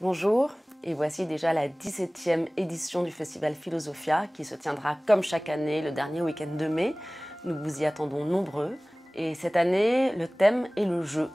Bonjour, et voici déjà la 17e édition du festival Philosophia qui se tiendra comme chaque année le dernier week-end de mai. Nous vous y attendons nombreux. Et cette année, le thème est le jeu.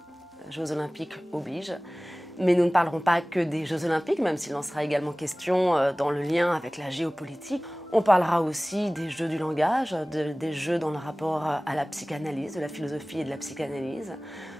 Jeux olympiques oblige. Mais nous ne parlerons pas que des Jeux olympiques, même s'il en sera également question euh, dans le lien avec la géopolitique. On parlera aussi des jeux du langage, des jeux dans le rapport à la psychanalyse, de la philosophie et de la psychanalyse.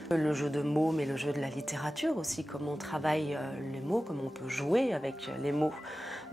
Le jeu de mots, mais le jeu de la littérature aussi, comment on travaille euh, les mots, comment on peut jouer avec les mots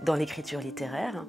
dans l'écriture littéraire.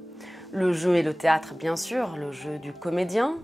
Le jeu et le théâtre, bien sûr, le jeu du comédien,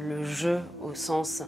le jeu au sens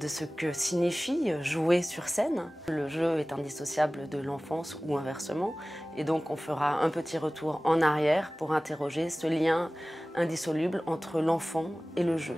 de ce que signifie jouer sur scène. Le jeu est indissociable de l'enfance ou inversement, et donc on fera un petit retour en arrière pour interroger ce lien indissoluble entre l'enfant et le jeu.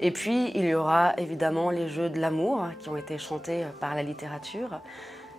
Et puis il y aura évidemment les jeux de l'amour qui ont été chantés par la littérature,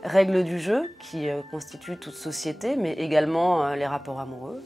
règles du jeu qui euh, constituent toute société, mais également euh, les rapports amoureux,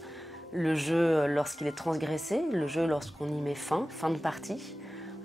le jeu lorsqu'il est transgressé, le jeu lorsqu'on y met fin, fin de partie,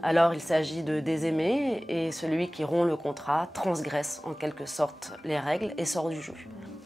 alors il s'agit de désaimer et celui qui rompt le contrat transgresse en quelque sorte les règles et sort du jeu.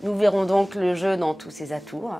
Nous verrons donc le jeu dans tous ses atours,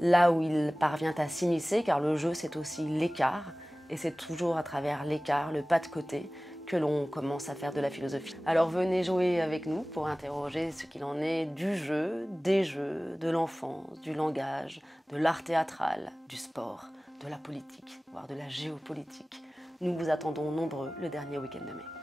là où il parvient à s'immiscer car le jeu c'est aussi l'écart et c'est toujours à travers l'écart, le pas de côté, que l'on commence à faire de la philosophie. Alors venez jouer avec nous pour interroger ce qu'il en est du jeu, des jeux, de l'enfance, du langage, de l'art théâtral, du sport, de la politique, voire de la géopolitique. Nous vous attendons nombreux le dernier week-end de mai.